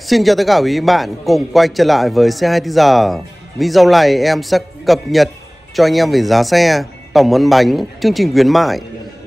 Xin chào tất cả quý bạn cùng quay trở lại với xe 24 giờ. Video này em sẽ cập nhật cho anh em về giá xe, tổng món bánh, chương trình khuyến mại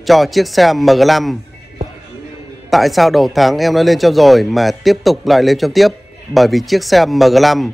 cho chiếc xe MG5. Tại sao đầu tháng em đã lên cho rồi mà tiếp tục lại lên cho tiếp? Bởi vì chiếc xe MG5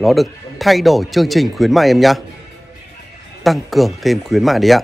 nó được thay đổi chương trình khuyến mại em nhá. Tăng cường thêm khuyến mại đấy ạ.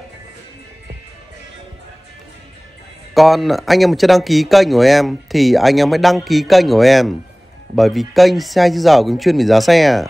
Còn anh em chưa đăng ký kênh của em thì anh em hãy đăng ký kênh của em bởi vì kênh xe giờ cũng chuyên về giá xe,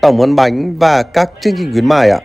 tổng món bánh và các chương trình khuyến mại ạ.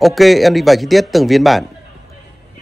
Ok, em đi vào chi tiết từng phiên bản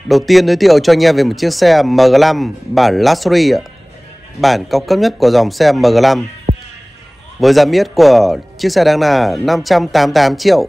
đầu tiên giới thiệu cho anh em về một chiếc xe MG5 bản Luxury ạ. Bản cao cấp nhất của dòng xe MG5 với giá miết của chiếc xe đang là 588 triệu.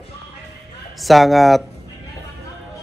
Sang à,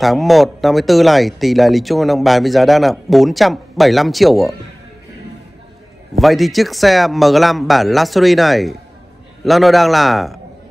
tháng 1 năm 54 này thì đại lý chung đang bán với giá đang là 475 triệu ạ. Vậy thì chiếc xe M5 bản Luxury này là nó đang là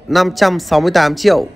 568 triệu.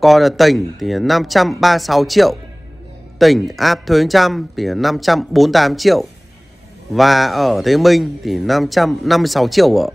Còn ở tỉnh thì 536 triệu. Tỉnh áp thuế trăm thì 548 triệu. Và ở Thế Minh thì 556 triệu ạ.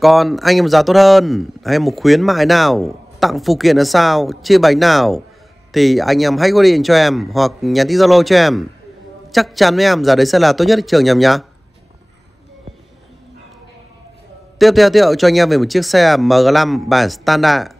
Còn anh em giá tốt hơn, Hay một khuyến mại nào, Tặng phụ kiện là sao, Chia bánh nào, Thì anh em hãy gọi điện cho em Hoặc nhắn tin Zalo cho em chắc chắn với em giá đấy sẽ là tốt nhất trường nhầm nhá. Tiếp theo tiệu cho anh em về một chiếc xe MG5 bản standard.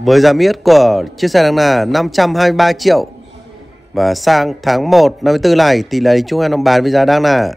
Với giá miết của chiếc xe đang là 523 triệu. Và sang tháng 1 năm 4 này thì lấy chúng em đang bán với giá đang là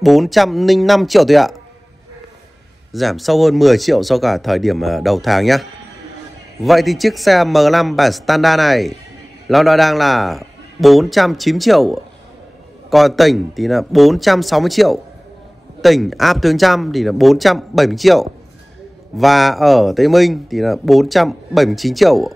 405 triệu thôi ạ. Giảm sâu hơn 10 triệu so cả thời điểm à, đầu tháng nhá. Vậy thì chiếc xe M5 bản standard này, Nó đang là 490 triệu còn tỉnh thì là 460 triệu. Tỉnh áp tướng trăm thì là 470 triệu. Và ở Tây Minh thì là 479 triệu.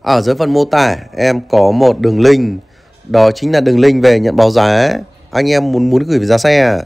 Ở dưới phần mô tả em có một đường link. Đó chính là đường link về nhận báo giá. Anh em muốn muốn gửi về giá xe.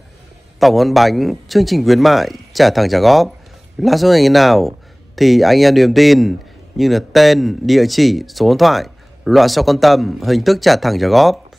Tổng ăn bánh, chương trình khuyến mại, trả thẳng trả góp. Là số này như nào Thì anh em niềm tin. Như là tên, địa chỉ, số điện thoại loại sau con tâm, hình thức trả thẳng trả góp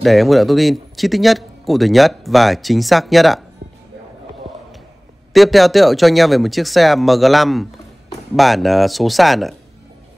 để em mua được thông tin chi tiết nhất, cụ thể nhất và chính xác nhất ạ. Tiếp theo tiệu cho anh em về một chiếc xe MG5 bản à, số sàn ạ.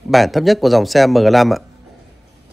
Bản thấp nhất của dòng xe MG5 ạ.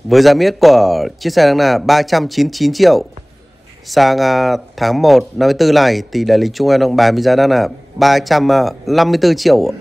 Với giá miết của chiếc xe đang là 399 triệu. Sang à, tháng 1 năm 4 này thì đại lý Trung em đang bán với giá đang là 354 à, triệu.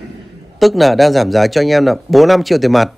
Tức là đang giảm giá cho anh em là 45 triệu tiền mặt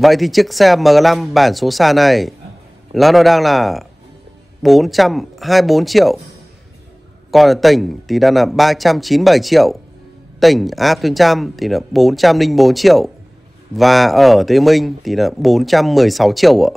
Vậy thì chiếc xe M5 bản số sàn này là nó đang là 424 triệu. Còn ở tỉnh thì đang là 397 triệu. Tỉnh áp Tuyên trăm thì là 404 triệu. Và ở Tây Minh thì là 416 triệu ạ.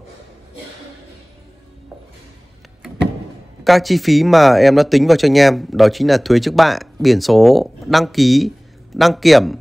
Các chi phí mà em đã tính vào cho anh em Đó chính là thuế trước bạ, biển số, đăng ký, đăng kiểm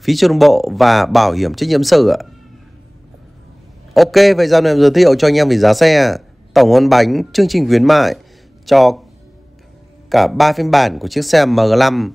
Phí cho đồng bộ và bảo hiểm trách nhiệm sự ạ. Ok, vậy giờ em giới thiệu cho anh em về giá xe, tổng ơn bánh, chương trình khuyến mại cho cả ba phiên bản của chiếc xe MG5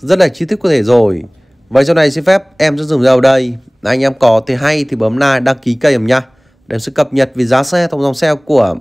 rất là chi tiết cụ thể rồi. Vậy sau này xin phép em sẽ dùng vào đây. Anh em có thì hay thì bấm like đăng ký kênh em nha. Để em sẽ cập nhật về giá xe tổng dòng xe của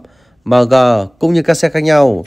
MG cũng như các xe khác nhau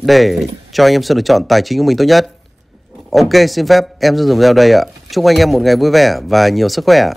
để cho anh em sự lựa chọn tài chính của mình tốt nhất. Ok, xin phép em sẽ dùng vào đây ạ. Chúc anh em một ngày vui vẻ và nhiều sức khỏe.